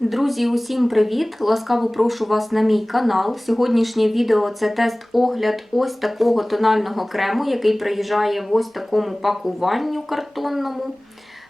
Друзі, усім привіт! Ласкаво прошу вас на мій канал. Сьогоднішнє відео це тест-огляд ось такого тонального крему, який приїжджає в ось такому пакуванню картонному.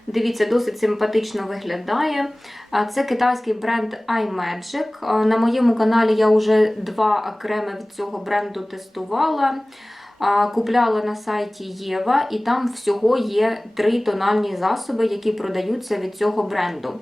Дивіться, досить симпатично виглядає. Це китайський бренд iMagic. На моєму каналі я вже два креми від цього бренду тестувала. Купляла на сайті Єва, і там всього є три тональні засоби, які продаються від цього бренду.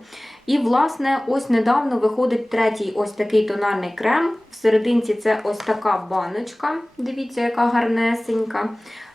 І, власне, ось недавно виходить третій ось такий тональний крем. Всерединці це ось така баночка. Дивіться, яка гарнесенька.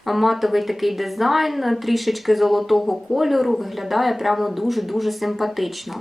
Матовий такий дизайн, трішечки золотого кольору, виглядає прямо дуже-дуже симпатично.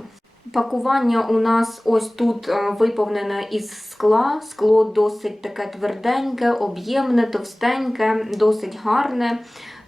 Пакування у нас ось тут е, виповнене із скла. Скло досить таке тверденьке, об'ємне, товстеньке, досить гарне.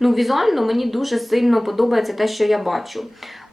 Ну, Візуально мені дуже сильно подобається те, що я бачу.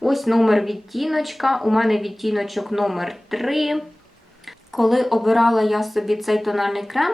Ось номер відтіночка. У мене відтіночок номер 3. Коли обирала я собі цей тональний крем,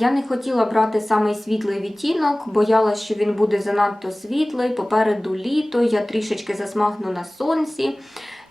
я не хотіла брати самий світлий відтінок, боялася, що він буде занадто світлий. Попереду літо, я трішечки засмагну на сонці.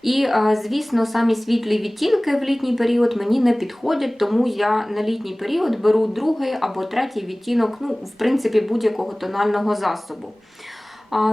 І, звісно, самі світлі відтінки в літній період мені не підходять, тому я на літній період беру другий або третій відтінок, ну, в принципі, будь-якого тонального засобу.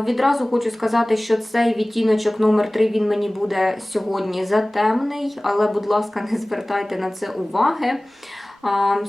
Відразу хочу сказати, що цей відтіночок номер 3 він мені буде сьогодні затемний, але, будь ласка, не звертайте на це уваги.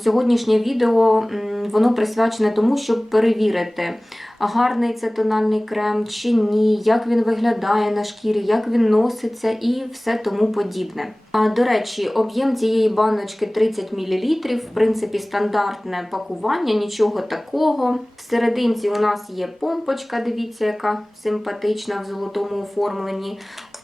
Сьогоднішнє відео воно присвячене тому, щоб перевірити, гарний це тональний крем чи ні, як він виглядає на шкірі, як він носиться і все тому подібне. До речі, об'єм цієї баночки 30 мл, в принципі, стандартне пакування, нічого такого. Всерединці у нас є помпочка, дивіться, яка симпатична в золотому оформленні. В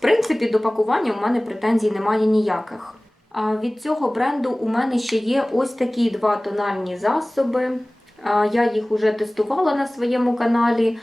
принципі, до пакування у мене претензій немає ніяких. Від цього бренду у мене ще є ось такі два тональні засоби. Я їх вже тестувала на своєму каналі.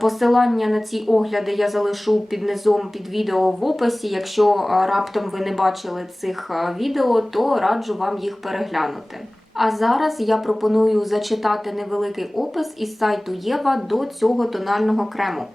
Посилання на ці огляди я залишу під низом під відео в описі. Якщо раптом ви не бачили цих відео, то раджу вам їх переглянути. А зараз я пропоную зачитати невеликий опис із сайту Єва до цього тонального крему.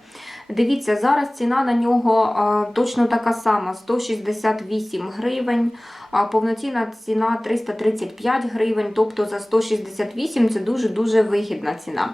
Дивіться, зараз ціна на нього точно така сама: 168 гривень, а повноцінна ціна 335 гривень, тобто за 168 це дуже-дуже вигідна ціна.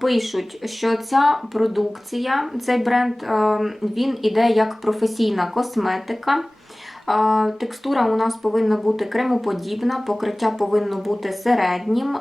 Пишуть, що ця продукція, цей бренд, він іде як професійна косметика. Текстура у нас повинна бути кремоподібна, покриття повинно бути середнім,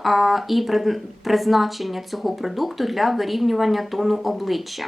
і призначення цього продукту для вирівнювання тону обличчя.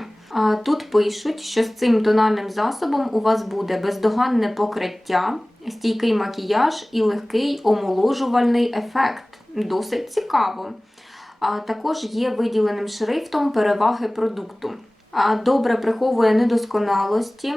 Тут пишуть, що з цим тональним засобом у вас буде бездоганне покриття, стійкий макіяж і легкий омоложувальний ефект. Досить цікаво. Також є виділеним шрифтом переваги продукту. Добре приховує недосконалості,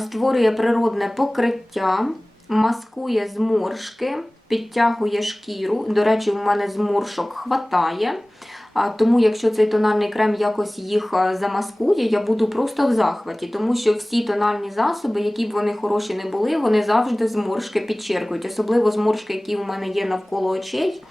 створює природне покриття, маскує зморшки, підтягує шкіру. До речі, в мене зморшок хватає. Тому, якщо цей тональний крем якось їх замаскує, я буду просто в захваті, тому що всі тональні засоби, які б вони хороші не були, вони завжди зморшки підчеркують. Особливо зморшки, які у мене є навколо очей.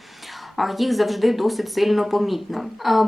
Їх завжди досить сильно помітно.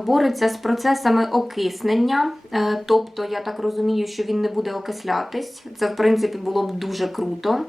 Бореться з процесами окиснення, е, тобто я так розумію, що він не буде окислятись. Це, в принципі, було б дуже круто.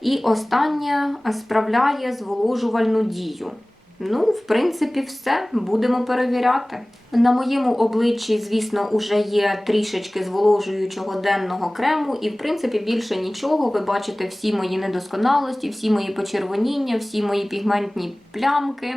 І останнє справляє зволожувальну дію. Ну, в принципі, все. Будемо перевіряти. На моєму обличчі, звісно, уже є трішечки зволожуючого денного крему, і, в принципі, більше нічого. Ви бачите всі мої недосконалості, всі мої почервоніння, всі мої пігментні плямки,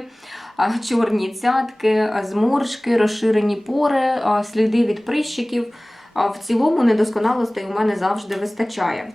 чорні цятки, зморшки, розширені пори, сліди від прищиків. В цілому недосконалостей у мене завжди вистачає.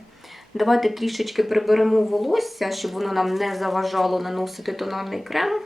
Давайте трішечки приберемо волосся, щоб воно нам не заважало наносити тональний крем.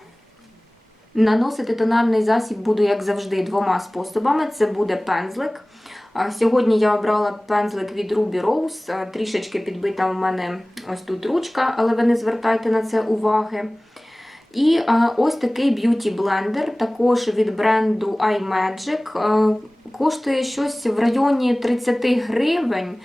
Наносити тональний засіб буду, як завжди, двома способами. Це буде пензлик. Сьогодні я обрала пензлик від Ruby Rose. Трішечки підбита у мене ось тут ручка, але ви не звертайте на це уваги. І ось такий б'юті блендер, також від бренду iMagic. Коштує щось в районі 30 гривень.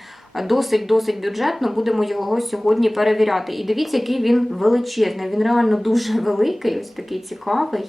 Досить-досить бюджетно, будемо його сьогодні перевіряти. І дивіться, який він величезний. Він реально дуже великий, ось такий цікавий.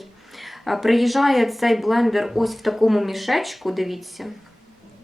Приїжджає цей блендер ось в такому мішечку, дивіться.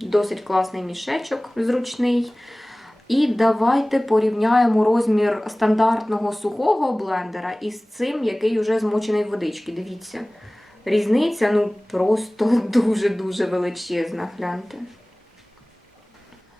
Досить класний мішечок, зручний. І давайте порівняємо розмір стандартного сухого блендера із цим, який вже змочений в водички. Дивіться. Різниця ну просто дуже-дуже величезна, гляньте.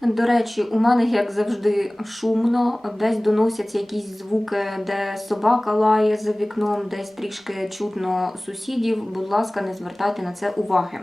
До речі, у мене, як завжди, шумно, десь доносяться якісь звуки, де собака лає за вікном, десь трішки чутно сусідів. Будь ласка, не звертайте на це уваги.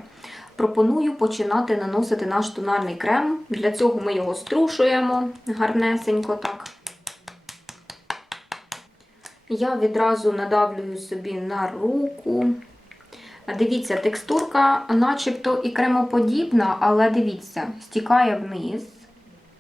Пропоную починати наносити наш тональний крем. Для цього ми його струшуємо гарнесенько так. Я відразу надавлюю собі на руку. Дивіться, текстурка начебто і кремоподібна, але дивіться, стікає вниз.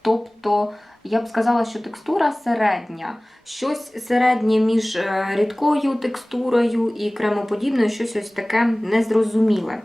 Тобто, я б сказала, що текстура середня. Щось середнє між е, рідкою текстурою і кремоподібною, щось ось таке незрозуміле.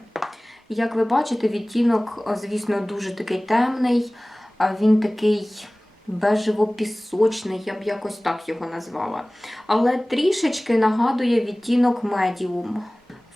Як ви бачите, відтінок, звісно, дуже такий темний, він такий бежево-пісочний, я б якось так його назвала. Але трішечки нагадує відтінок медіум.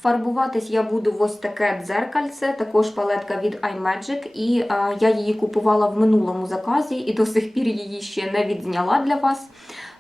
Фарбуватись я буду в ось таке дзеркальце, також палетка від iMagic, і а, я її купувала в минулому заказі і до сих пір її ще не відзняла для вас.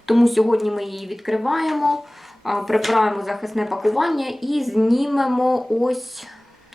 Тому сьогодні ми її відкриваємо, а, прибираємо захисне пакування і знімемо ось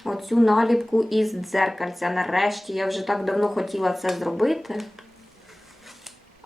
оцю наліпку із дзеркальця. Нарешті я вже так давно хотіла це зробити.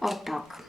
Отак.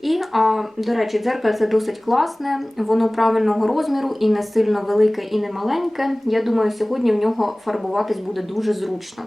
І, а, до речі, дзеркальце досить класне, воно правильного розміру і не сильно велике, і не маленьке. Я думаю, сьогодні в нього фарбуватись буде дуже зручно.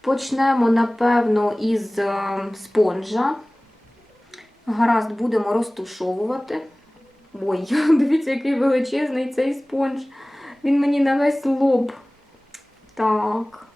Почнемо, напевно, із е, спонжа. Гаразд, будемо розтушовувати. Ой, дивіться, який величезний цей спонж. Він мені на весь лоб. Так.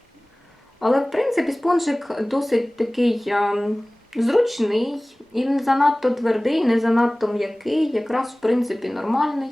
Але, в принципі, спонжик досить такий. ем, Зручний і не занадто твердий, не занадто м'який, якраз, в принципі, нормальний.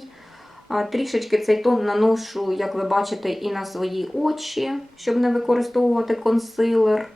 Трішечки цей тон наношу, як ви бачите, і на свої очі, щоб не використовувати консилер.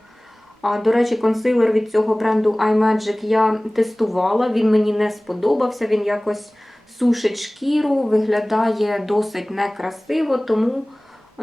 До речі, консилер від цього бренду iMagic я тестувала, він мені не сподобався, він якось сушить шкіру, виглядає досить некрасиво, тому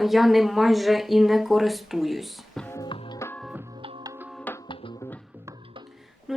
я ним майже і не користуюсь.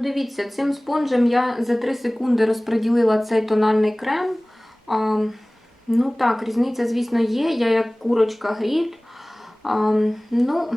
Дивіться, цим спонжем я за 3 секунди розподілила цей тональний крем. А, ну так, різниця, звісно, є. Я як курочка гріль. А, ну,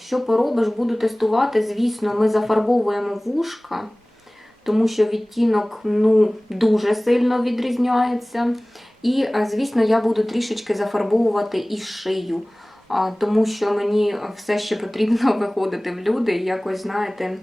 що поробиш, буду тестувати. Звісно, ми зафарбовуємо вушка, тому що відтінок ну, дуже сильно відрізняється. І, звісно, я буду трішечки зафарбовувати і шию. Тому що мені все ще потрібно виходити в люди. Якось, знаєте.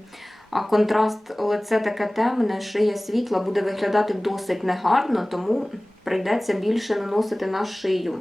А контраст лице таке темне, шия світла буде виглядати досить негарно, тому прийдеться більше наносити на шию.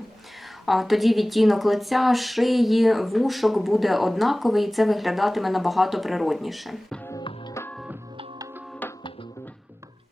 Тоді відтінок лиця, шиї, вушок буде однаковий, і це виглядатиме набагато природніше.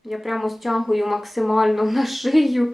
Я прямо стягую максимально на шию.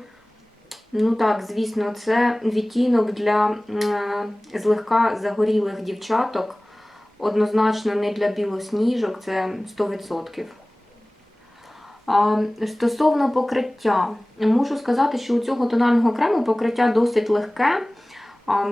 Ну так, звісно, це відтінок для е, злегка загорілих дівчаток. Однозначно не для білосніжок, це 100%. Стосовно покриття, можу сказати, що у цього тонального крему покриття досить легке,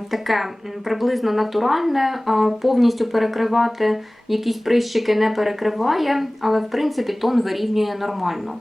таке приблизно натуральне, повністю перекривати якісь прищики не перекриває, але в принципі тон вирівнює нормально.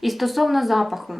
І стосовно запаху,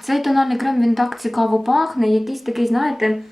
цей тональний крем він так цікаво пахне, якийсь такий, знаєте,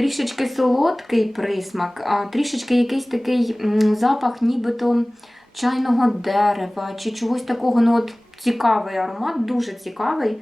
трішечки солодкий присмак, а трішечки якийсь такий запах, нібито чайного дерева чи чогось такого. ну от Цікавий аромат, дуже цікавий,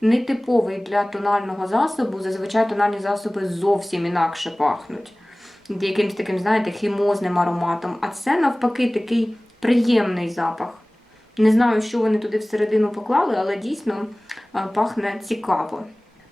нетиповий для тонального засобу. Зазвичай тональні засоби зовсім інакше пахнуть. Якимось таким, знаєте, хімозним ароматом. А це навпаки такий приємний запах. Не знаю, що вони туди всередину поклали, але дійсно пахне цікаво.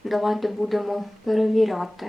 Давайте будемо перевіряти.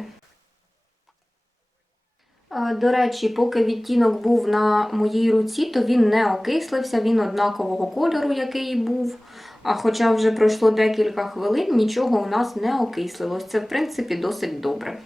До речі, поки відтінок був на моїй руці, то він не окислився, він однакового кольору, який був. А хоча вже пройшло декілька хвилин, нічого у нас не окислилось. Це, в принципі, досить добре.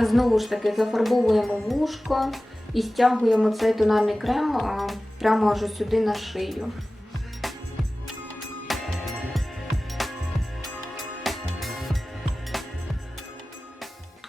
Знову ж таки зафарбовуємо вушко і стягуємо цей тональний крем прямо аж сюди на шию.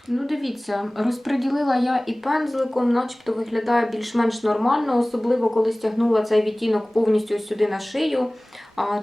Ну, дивіться, розподілила я і пензликом, начебто виглядає більш-менш нормально, особливо коли стягнула цей відтінок повністю сюди на шию,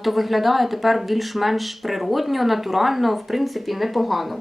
то виглядає тепер більш-менш природньо, натурально, в принципі, непогано.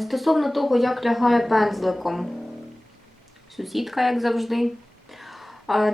Стосовно того, як лягає пензликом, сусідка, як завжди.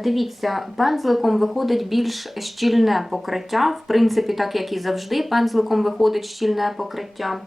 Дивіться, пензликом виходить більш щільне покриття. В принципі, так як і завжди, пензликом виходить щільне покриття.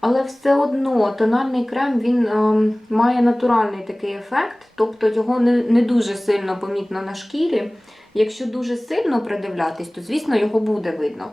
Але все одно тональний крем він е, має натуральний такий ефект, тобто його не, не дуже сильно помітно на шкірі. Якщо дуже сильно придивлятись, то звісно його буде видно.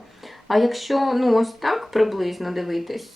А якщо ну, ось так приблизно дивитись,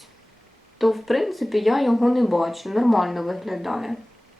то в принципі я його не бачу, нормально виглядає.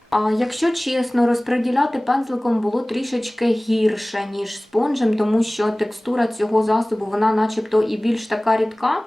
А якщо чесно, розподіляти пензликом було трішечки гірше, ніж спонжем, тому що текстура цього засобу, вона начебто і більш така рідка,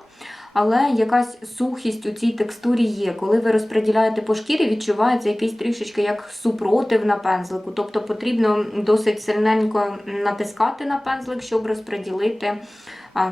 але якась сухість у цій текстурі є. Коли ви розподіляєте по шкірі, відчувається якийсь трішечки як супротив на пензлику. Тобто потрібно досить сильненько натискати на пензлик, щоб розподілити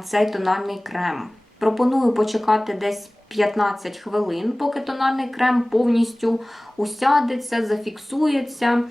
цей тональний крем. Пропоную почекати десь 15 хвилин, поки тональний крем повністю усядеться, зафіксується,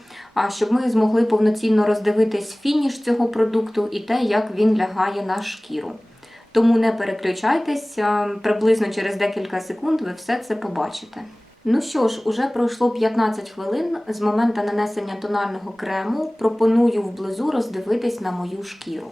щоб ми змогли повноцінно роздивитись фініш цього продукту і те, як він лягає на шкіру. Тому не переключайтесь, приблизно через декілька секунд ви все це побачите. Ну що ж, уже пройшло 15 хвилин з моменту нанесення тонального крему. Пропоную вблизу роздивитись на мою шкіру.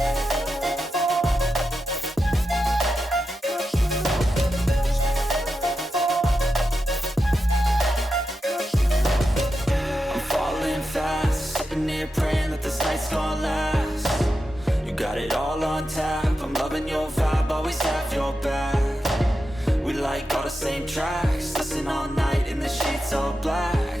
listen all night in the sheets all black.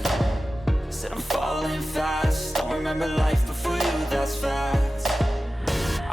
Said I'm falling fast, don't remember life before you, that's facts.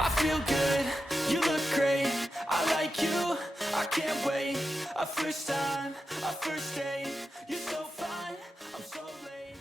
I feel good, you look great, I like you, I can't wait. A first time, a first date, you're so fine, I'm so late.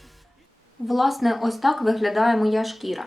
Власне, ось так виглядає моя шкіра.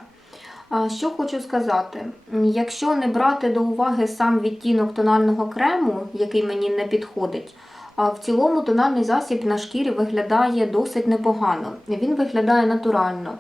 Що хочу сказати, якщо не брати до уваги сам відтінок тонального крему, який мені не підходить, а в цілому тональний засіб на шкірі виглядає досить непогано. Він виглядає натурально.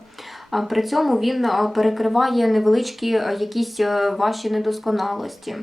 При цьому він перекриває невеличкі якісь ваші недосконалості.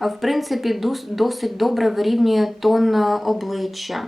В принципі, досить добре вирівнює тон обличчя.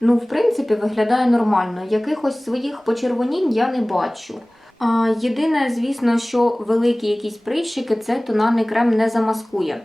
Ну, в принципі, виглядає нормально. Якихось своїх почервонінь я не бачу. А, єдине, звісно, що великі якісь прищики цей тональний крем не замаскує.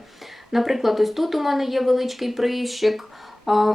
Наприклад, ось тут у мене є величкий прищик,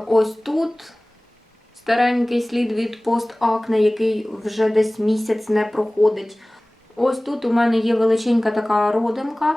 ось тут старенький слід від постакне, який вже десь місяць не проходить. Ось тут у мене є величенька така родимка.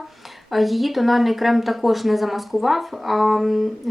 а Її тональний крем також не замаскував. А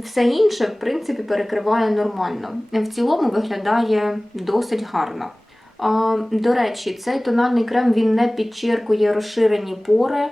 все інше, в принципі, перекриває нормально. В цілому виглядає досить гарно. До речі, цей тональний крем він не підчеркує розширені пори.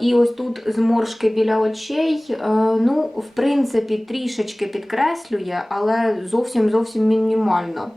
І ось тут зморшки біля очей. е, Ну, в принципі, трішечки підкреслює, але зовсім зовсім мінімально.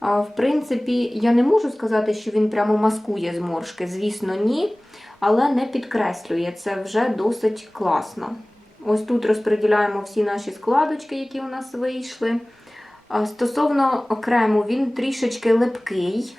В принципі, я не можу сказати, що він прямо маскує зморшки. Звісно, ні. Але не підкреслює. Це вже досить класно. Ось тут розподіляємо всі наші складочки, які у нас вийшли. Стосовно окрему, він трішечки липкий,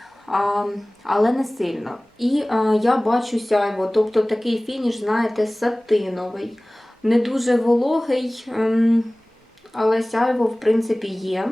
але не сильно. І я бачу сяйво, тобто такий фініш, знаєте, сатиновий. Не дуже вологий, ем, але сяйво, в принципі, є.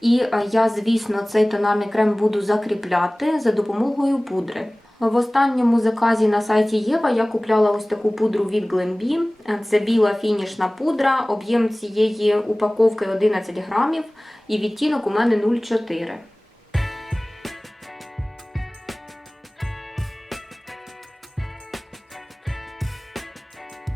І е, я, звісно, цей тональний крем буду закріпляти за допомогою пудри. В останньому заказі на сайті Єва я купляла ось таку пудру від Glambi. Це біла фінішна пудра, об'єм цієї упаковки 11 грамів, і відтінок у мене 0,4.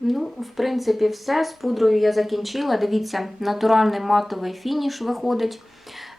Ну, в принципі, все. З пудрою я закінчила. Дивіться, натуральний матовий фініш виходить.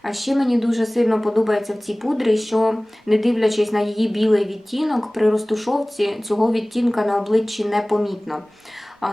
А ще мені дуже сильно подобається в цій пудрі, що не дивлячись на її білий відтінок, при розтушовці цього відтінка на обличчі не помітно.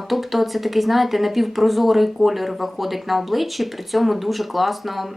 Тобто це такий, знаєте, напівпрозорий колір виходить на обличчі, при цьому дуже класно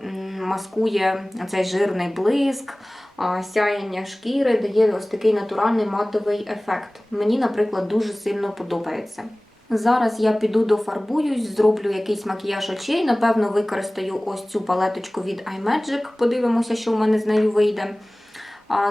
маскує цей жирний блиск, а, сяяння шкіри, дає ось такий натуральний матовий ефект. Мені, наприклад, дуже сильно подобається. Зараз я піду дофарбуюсь, зроблю якийсь макіяж очей. Напевно, використаю ось цю палеточку від iMagic. Подивимося, що в мене з нею вийде.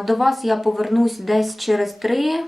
До вас я повернусь десь через 3,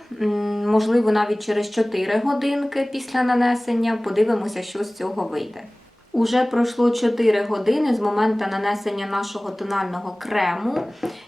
можливо, навіть через 4 годинки після нанесення. Подивимося, що з цього вийде. Уже пройшло 4 години з моменту нанесення нашого тонального крему.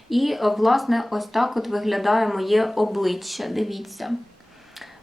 І, власне, ось так от виглядає моє обличчя. Дивіться.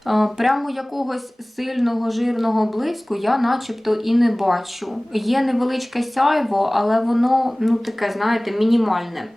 Е, Прямо якогось сильного жирного блиску я начебто і не бачу. Є невеличке сяйво, але воно, ну таке, знаєте, мінімальне.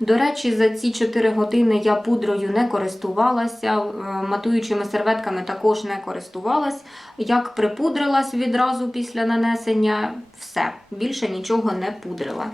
До речі, за ці 4 години я пудрою не користувалася, е, матуючими серветками також не користувалась. Як припудрилась відразу після нанесення, все, більше нічого не пудрила.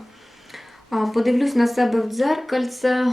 Подивлюсь на себе в дзеркальце.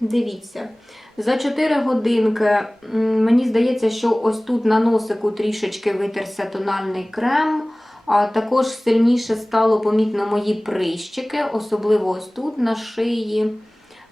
Дивіться. За 4 годинки мені здається, що ось тут на носику трішечки витерся тональний крем. А також сильніше стало помітно мої прищики, особливо ось тут на шиї.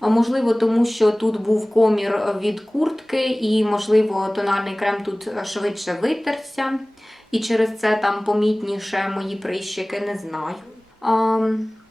Можливо, тому що тут був комір від куртки, і, можливо, тональний крем тут швидше витерся. І через це там помітніше мої прищики, не знаю. А,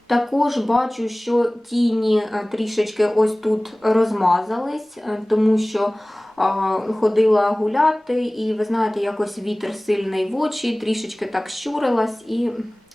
також бачу, що тіні е, трішечки ось тут розмазались, е, тому що ходила гуляти, і ви знаєте, якось вітер сильний в очі, трішечки так щурилась, і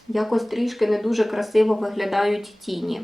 якось трішки не дуже красиво виглядають тіні.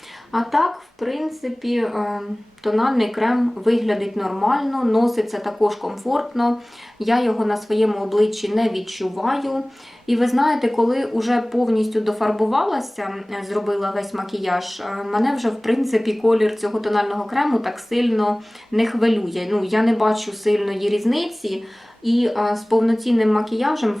А так, в принципі, е, тональний крем виглядить нормально, носиться також комфортно. Я його на своєму обличчі не відчуваю. І ви знаєте, коли вже повністю дофарбувалася, е, зробила весь макіяж, е, мене вже в принципі колір цього тонального крему так сильно не хвилює. Ну, я не бачу сильної різниці. І а, з повноцінним макіяжем, в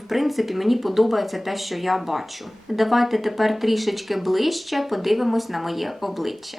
принципі, мені подобається те, що я бачу. Давайте тепер трішечки ближче подивимось на моє обличчя.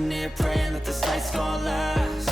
sitting here praying that this night's gonna last.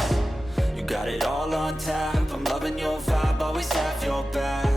You got it all on tap. I'm loving your vibe, always have your back.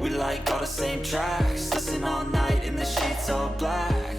We like all the same tracks, listen all night in the sheets all black.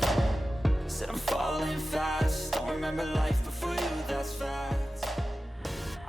Said I'm falling fast, don't remember life before you, that's fact.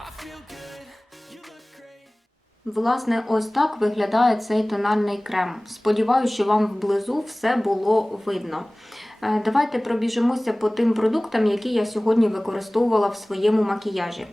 I feel good, you look great. Власне, ось так виглядає цей тональний крем. Сподіваюся, що вам вблизу все було видно. Е, Давайте пробіжимося по тим продуктам, які я сьогодні використовувала в своєму макіяжі.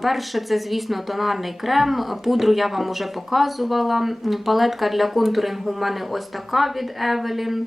Перше, це, звісно, тональний крем. Пудру я вам уже показувала. Палетка для контурингу у мене ось така від Evelyn.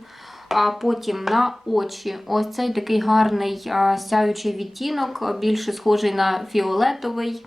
А потім на очі ось цей такий гарний сяючий відтінок, більше схожий на фіолетовий.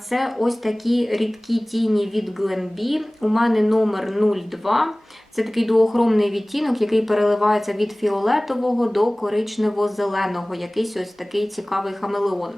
Це ось такі рідкі тіні від Glenbee. У мене номер 02. Це такий дуохромний відтінок, який переливається від фіолетового до коричнево-зеленого. Якийсь ось такий цікавий хамелеон.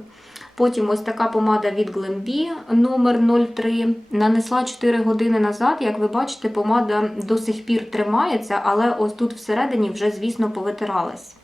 Потім ось така помада від Glenbee номер 03. Нанесла 4 години назад. Як ви бачите, помада до сих пір тримається, але ось тут всередині вже, звісно, повитиралась.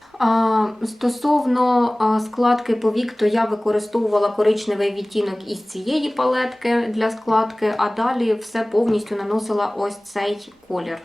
Стосовно складки повік, то я використовувала коричневий відтінок із цієї палетки для складки, а далі все повністю наносила ось цей колір.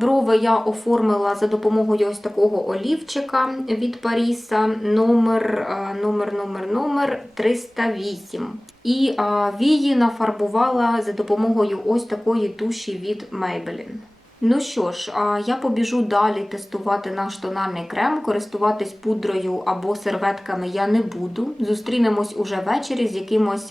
Брови я оформила за допомогою ось такого олівчика від Паріса, номер, номер, номер, номер 308. І вії нафарбувала за допомогою ось такої туші від Maybelline. Ну що ж, я побіжу далі тестувати наш тональний крем, користуватись пудрою або серветками я не буду. Зустрінемось уже ввечері з якимось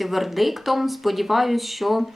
вердиктом. Сподіваюсь, що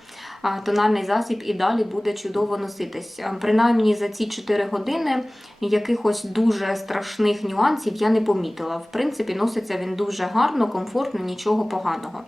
тональний засіб і далі буде чудово носитись. Принаймні за ці 4 години якихось дуже страшних нюансів я не помітила. В принципі, носиться він дуже гарно, комфортно, нічого поганого.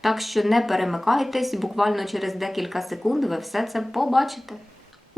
Так що не перемикайтесь, буквально через декілька секунд ви все це побачите.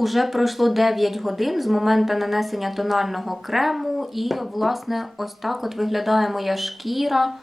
Уже пройшло 9 годин з моменту нанесення тонального крему, і, власне, ось так от виглядає моя шкіра.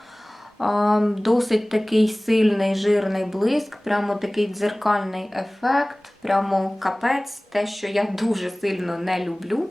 Досить такий сильний жирний блиск, прямо такий дзеркальний ефект, прямо капець, те, що я дуже сильно не люблю.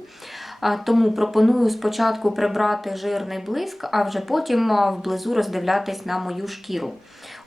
Тому пропоную спочатку прибрати жирний блиск, а вже потім вблизу роздивлятись на мою шкіру.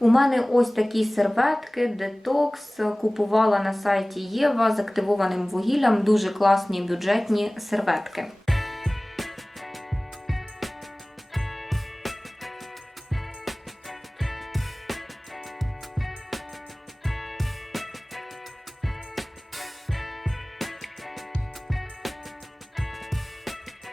У мене ось такі серветки, детокс. Купувала на сайті Єва з активованим вугіллям. Дуже класні бюджетні серветки.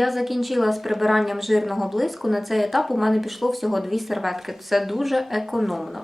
Я закінчила з прибиранням жирного блиску. На цей етап у мене пішло всього дві серветки. Це дуже економно.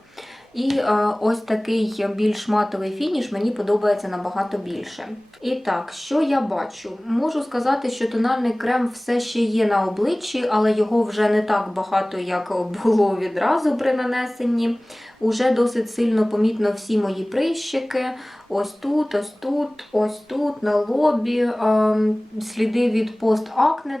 І е, ось такий більш матовий фініш мені подобається набагато більше. І так, що я бачу? Можу сказати, що тональний крем все ще є на обличчі, але його вже не так багато, як було відразу при нанесенні. Уже досить сильно помітно всі мої прищики. Ось тут, ось тут, ось тут, на лобі. Ем, Сліди від постакне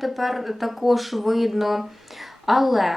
тепер також видно. Але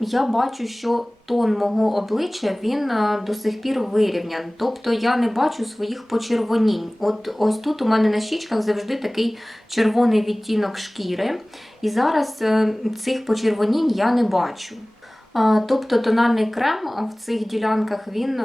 я бачу, що тон мого обличчя він до сих пір вирівнян. Тобто я не бачу своїх почервонінь. От ось тут у мене на щічках завжди такий червоний відтінок шкіри. І зараз е, цих почервонінь я не бачу. Тобто тональний крем в цих ділянках він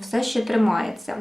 все ще тримається.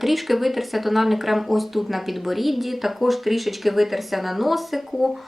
Трішки витерся тональний крем ось тут на підборідді, також трішечки витерся на носику.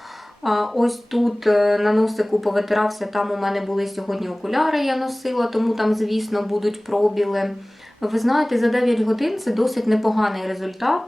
Ось тут е, на носику повитирався, там у мене були сьогодні окуляри, я носила, тому там, звісно, будуть пробіли. Ви знаєте, за 9 годин це досить непоганий результат.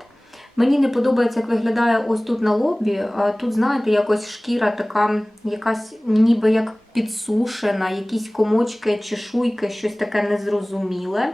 Мені не подобається, як виглядає ось тут на лобі. Тут, знаєте, якось шкіра така, якась ніби як підсушена, якісь комочки, чешуйки, щось таке незрозуміле.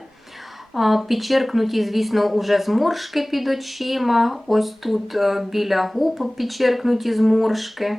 Підчеркнуті, звісно, уже зморшки під очима. Ось тут е, біля губ підчеркнуті зморшки.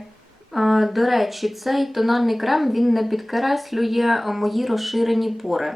До речі, цей тональний крем він не підкреслює мої розширені пори.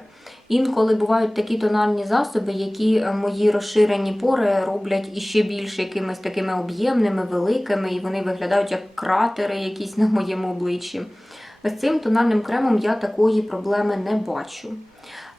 Інколи бувають такі тональні засоби, які е, мої розширені пори роблять іще більш якимись такими об'ємними, великими, і вони виглядають як кратери якісь на моєму обличчі. З цим тональним кремом я такої проблеми не бачу.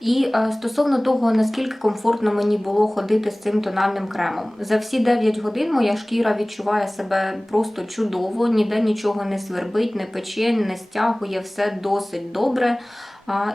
І е, стосовно того, наскільки комфортно мені було ходити з цим тональним кремом. За всі 9 годин моя шкіра відчуває себе просто чудово, ніде нічого не свербить, не пече, не стягує, все досить добре.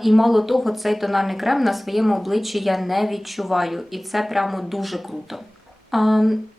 І мало того, цей тональний крем на своєму обличчі я не відчуваю. І це прямо дуже круто.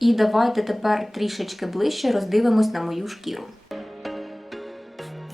І давайте тепер трішечки ближче роздивимось на мою шкіру.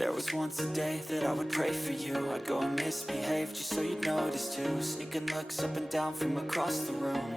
There was once a day that I would pray for you I'd go and misbehave just so you'd notice too Sneaking looks up and down from across the room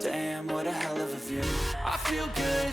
damn, what a hell of a view I feel good,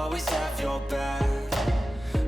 always have your back.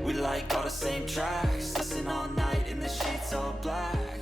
We like all the same tracks. Listen all night in the sheets all black.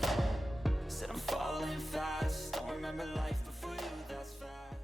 Said I'm falling fast. Don't remember life before you, that's fact.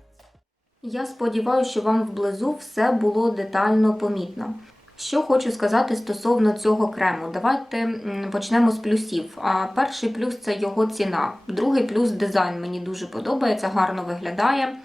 Я сподіваюся, що вам вблизу все було детально помітно. Що хочу сказати стосовно цього крему. Давайте почнемо з плюсів. А перший плюс це його ціна. Другий плюс дизайн мені дуже подобається, гарно виглядає.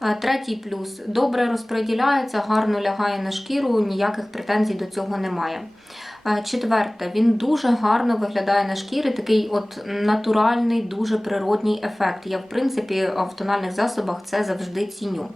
А Третій плюс добре розподіляється, гарно лягає на шкіру, ніяких претензій до цього немає. Четверте, він дуже гарно виглядає на шкірі, такий от натуральний, дуже природній ефект. Я, в принципі, в тональних засобах це завжди ціню.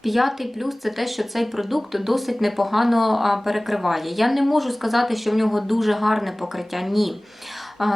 П'ятий плюс це те, що цей продукт досить непогано перекриває. Я не можу сказати, що в нього дуже гарне покриття. Ні.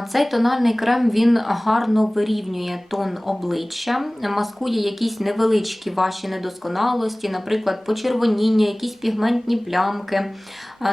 Цей тональний крем він гарно вирівнює тон обличчя, маскує якісь невеличкі ваші недосконалості, наприклад, почервоніння, якісь пігментні плямки,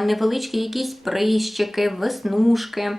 невеличкі якісь прищики, веснушки.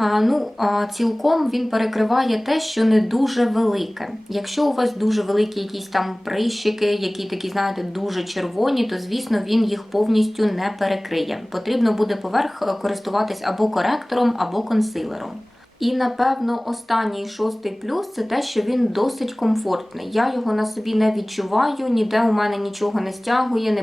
Ну, цілком він перекриває те, що не дуже велике. Якщо у вас дуже великі якісь там прищики, які такі, знаєте, дуже червоні, то звісно він їх повністю не перекриє. Потрібно буде поверх е, користуватись або коректором, або консилером. І напевно останній шостий плюс це те, що він досить комфортний. Я його на собі не відчуваю, ніде у мене нічого не стягує, не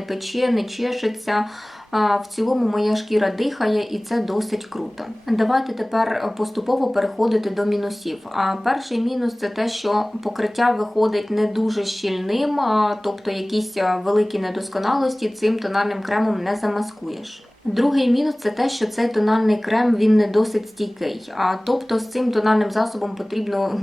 пече, не чешеться. В цілому моя шкіра дихає і це досить круто. Давайте тепер поступово переходити до мінусів. А перший мінус це те, що покриття виходить не дуже щільним, тобто якісь великі недосконалості цим тональним кремом не замаскуєш. Другий мінус це те, що цей тональний крем він не досить стійкий. А тобто з цим тональним засобом потрібно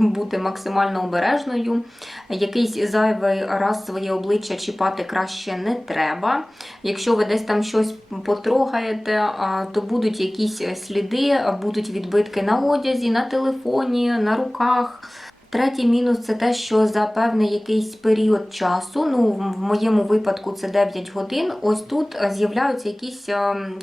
бути максимально обережною. Якийсь зайвий раз своє обличчя чіпати краще не треба. Якщо ви десь там щось потрогаєте, то будуть якісь сліди, будуть відбитки на одязі, на телефоні, на руках. Третій мінус це те, що за певний якийсь період часу, ну в моєму випадку це 9 годин. Ось тут е, з'являються якісь ем,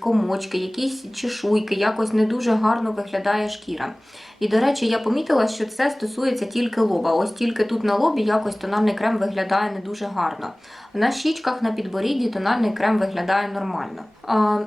комочки, якісь чешуйки, якось не дуже гарно виглядає шкіра. І до речі, я помітила, що це стосується тільки лоба. Ось тільки тут на лобі якось тональний крем виглядає не дуже гарно. На щічках, на підборідді тональний крем виглядає нормально.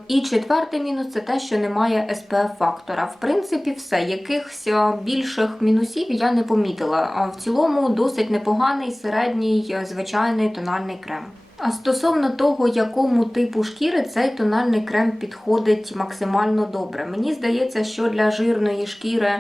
І четвертий мінус це те, що немає SPF фактора. В принципі, все. Якихось більших мінусів я не помітила. В цілому досить непоганий середній е, звичайний тональний крем. А стосовно того, якому типу шкіри цей тональний крем підходить максимально добре. Мені здається, що для жирної шкіри,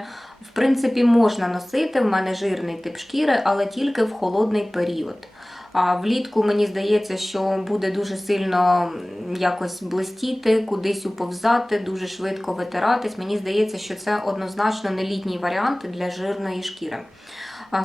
в принципі, можна носити. В мене жирний тип шкіри, але тільки в холодний період. А влітку мені здається, що буде дуже сильно якось блистіти, кудись уповзати, дуже швидко витиратись. Мені здається, що це однозначно не літній варіант для жирної шкіри.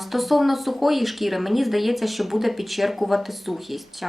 Стосовно сухої шкіри, мені здається, що буде підчеркувати сухість.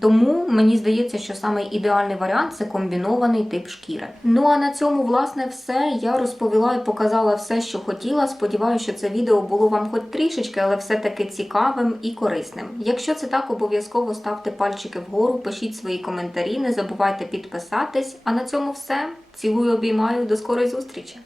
Тому мені здається, що саме ідеальний варіант це комбінований тип шкіри. Ну а на цьому, власне, все. Я розповіла і показала все, що хотіла. Сподіваюся, що це відео було вам хоч трішечки, але все-таки цікавим і корисним. Якщо це так, обов'язково ставте пальчики вгору, пишіть свої коментарі, не забувайте підписатись. А на цьому все. Цілую, обіймаю, до скорої зустрічі!